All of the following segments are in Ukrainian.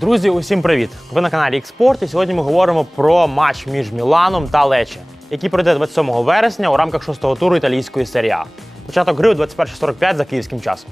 Друзі, усім привіт! Ви на каналі Експорт, і сьогодні ми говоримо про матч між Міланом та Лече, який пройде 27 вересня у рамках шостого туру італійської серії А. Початок гри о 21.45 за київським часом.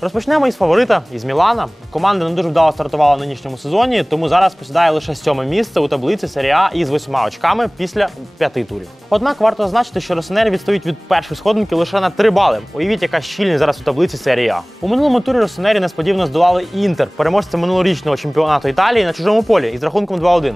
Розпочнемо із фаворита із Мілана. Команда не дуже вдало стартувала в нинішньому сезоні, тому зараз посідає лише сьоме місце у таблиці серії із восьма очками після п'яти турів. Однак варто зазначити, що росонери відстають від першої сходинки лише на три бали. Уявіть, яка щільність зараз у таблиці серії А. У минулому турі росонері несподівано здолали Інтер, переможця минулорічного чемпіонату Італії на чужому полі із рахунком 2-1.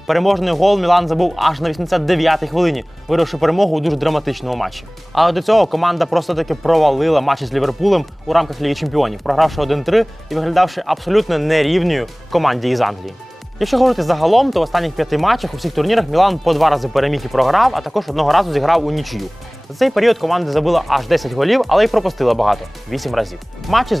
Переможний гол Мілан забув аж на 89-й хвилині, вигравши перемогу у дуже драматичному матчі. Але до цього команда просто таки провалила матч з Ліверпулем у рамках Ліги Чемпіонів, програвши 1-3 і виглядавши абсолютно нерівною команді із Англії. Якщо говорити загалом, то в останніх п'яти матчах у всіх турнірах Мілан по два рази переміг і програв, а також одного разу зіграв у нічию. За цей період команда забила аж 10 голів, але й пропустила багато 8 разів. Матчі з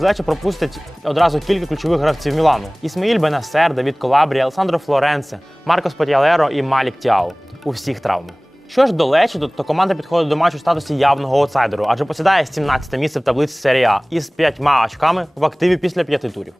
Лечо пропустять одразу кілька ключових гравців Мілану: Ісмаїль Бенасер, Давід Колабрі, Алесандро Флоренце, Марко Спортьєлло і Малік Тіау. У всіх травми. Що ж до Лечче, то команда підходить до матчу в статусі явного аутсайдеру, адже посідає 17 місце в таблиці серії А із 5 очками в активі після п'яти турів.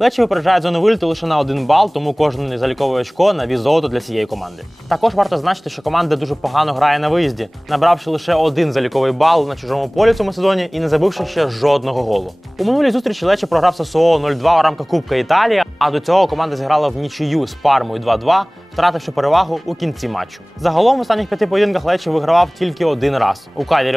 Лечче випереджає зону виліту лише на один бал, тому кожне залікове очко на вагу золота для цієї команди. Також варто зазначити, що команда дуже погано грає на виїзді, набравши лише один заліковий бал на чужому полі в цьому сезоні і не забивши ще жодного голу. У минулій зустрічі Лечче програв Сассуоло 0-2 у рамках Кубка Італії, а до цього команда зіграла в нічию з Пармою 2-2, втративши перевагу у кінці матчу. Загалом в останніх п'яти поєдинках Лечі вигравав тільки один раз у калірі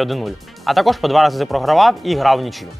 1-0, а також по два рази програвав і грав нічию.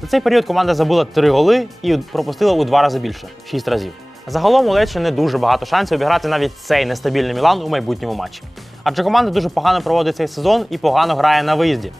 За цей період команда забила три голи і пропустила у два рази більше 6 разів. Загалом у Лечі не дуже багато шансів обіграти навіть цей нестабільний Мілан у майбутньому матчі. Адже команда дуже погано проводить цей сезон і погано грає на виїзді.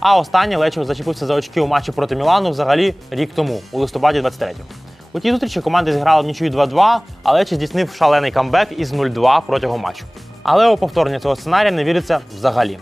А останнє Лечо зачепився за очки у матчі проти Мілану взагалі рік тому, у листопаді 23-го. У тій зустрічі команди зіграли в нічию 2-2, а Лечі здійснив шалений камбек із 0-2 протягом матчу. Але у повторення цього сценарія не віриться взагалі.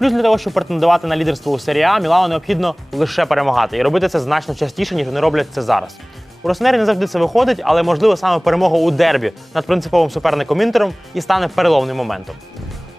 Плюс для того, щоб претендувати на лідерство у серії А, Мілану необхідно лише перемагати і робити це значно частіше, ніж вони роблять це зараз. У Роснері не завжди це виходить, але можливо саме перемога у дербі над принциповим суперником Інтером і стане переломним моментом.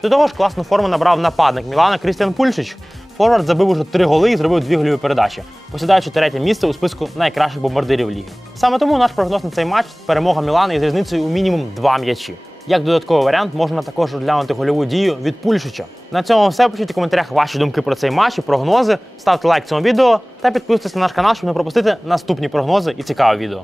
До того ж, класну форму набрав нападник Мілана Крістіан Пульшич. Форвард забив уже три голи і зробив дві гольові передачі, посідаючи третє місце у списку найкращих бомбардирів ліги. Саме тому наш прогноз на цей матч перемога Мілана із різницею у мінімум два м'ячі. Як додатковий варіант можна також розглянути гольову дію від Пульшича. На цьому все. Пишіть у коментарях ваші думки про цей матч і прогнози. Ставте лайк цьому відео та підписуйтесь на наш канал, щоб не пропустити наступні прогнози і цікаве відео.